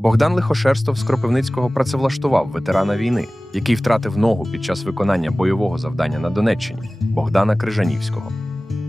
Богдан Лихошерстов з Кропивницького працевлаштував ветерана війни, який втратив ногу під час виконання бойового завдання на Донеччині Богдана Крижанівського.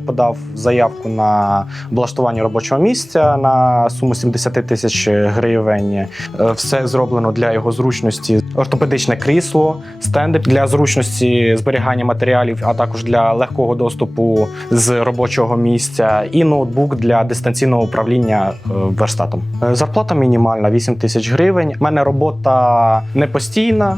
Подав заявку на облаштування робочого місця на суму 70 тисяч гривень. Е, Все зроблено для його зручності. Ортопедичне крісло, стенди для зручності зберігання матеріалів, а також для легкого доступу з робочого місця, і ноутбук для дистанційного управління е, верстатом. Е, Зарплата мінімальна 8 тисяч гривень. У мене робота не постійна,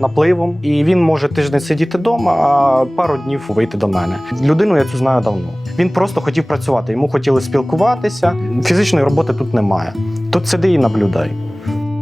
напливом, і він може тиждень сидіти вдома, а пару днів вийти до мене. Людину я цю знаю давно. Він просто хотів працювати. Йому хотіли спілкуватися. Фізичної роботи тут немає. Тут сиди і наблюдай.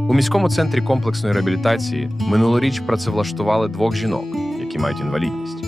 У міському центрі комплексної реабілітації минулоріч працевлаштували двох жінок, які мають інвалідність.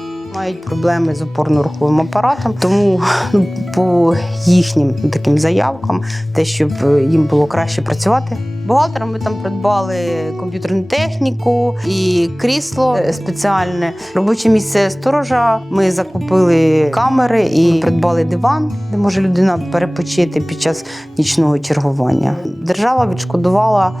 Мають проблеми з опорно-руховим апаратом, тому ну, по їхнім таким заявкам, те, щоб е, їм було краще працювати. Бухгалтерам ми там придбали комп'ютерну техніку і крісло е, спеціальне. Робоче місце сторожа. Ми закупили камери і придбали диван, де може людина перепочити під час нічного чергування. Держава відшкодувала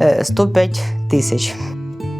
е, 105 тисяч.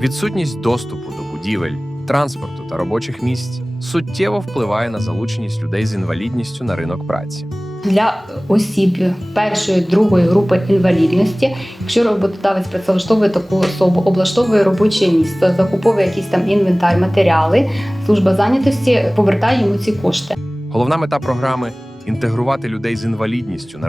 Відсутність доступу до будівель, транспорту та робочих місць суттєво впливає на залученість людей з інвалідністю на ринок праці. для осіб першої другої групи інвалідності, якщо роботодавець працевлаштовує таку особу, облаштовує робоче місце, закуповує якийсь там інвентар, матеріали, служба зайнятості повертає йому ці кошти. Головна мета програми інтегрувати людей з інвалідністю на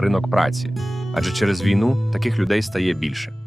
ринок праці, адже через війну таких людей стає більше.